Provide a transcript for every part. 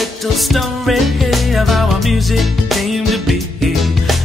little story of how our music came to be.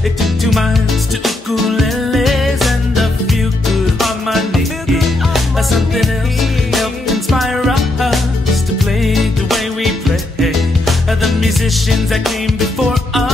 It took two minds, two ukuleles, and a few good harmonies. Something else helped inspire us to play the way we play. The musicians that came before us.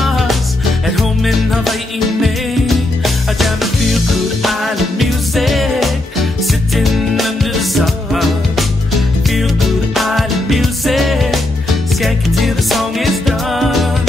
Skanking till the song is done.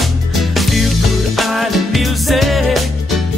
Feel good island music,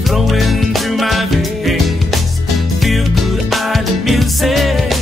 flowing through my veins. Feel good island music,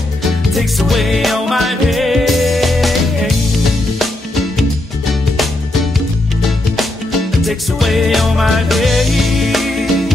takes away all my pain. Takes away all my pain.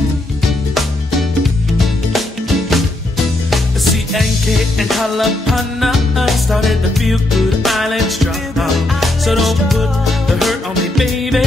C&K and Kalapana started the feel good island strong. So don't put the hurt on me, baby.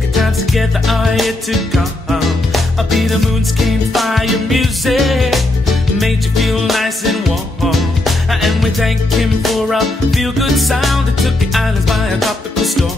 Good times together are yet to come. I'll be the moon's cane fire music. Made you feel nice and warm. And we thank him for a feel good sound that took the islands by a tropical storm.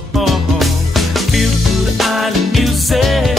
Feel good island music,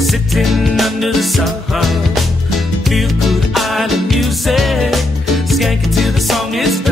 sitting under the sun. Feel good island music, skanking till the song is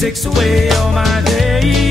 Takes away all my pain.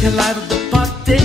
Can light up the party.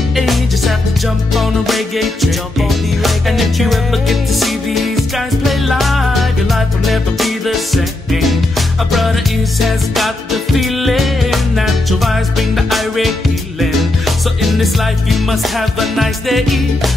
Just have to jump on a reggae train. Jump on the reggae and if you ever get to see these guys play live, your life will never be the same. A brother East has got the feeling. Natural vibes bring the irate healing. So in this life you must have a nice day.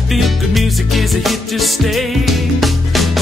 Feel good music is a hit to stay.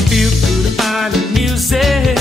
Feel good island music,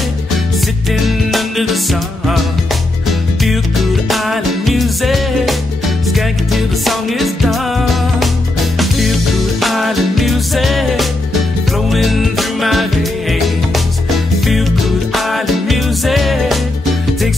sitting under the sun.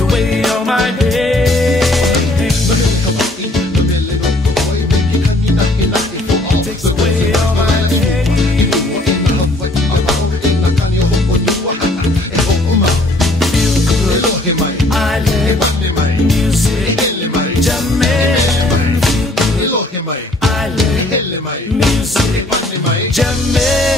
Away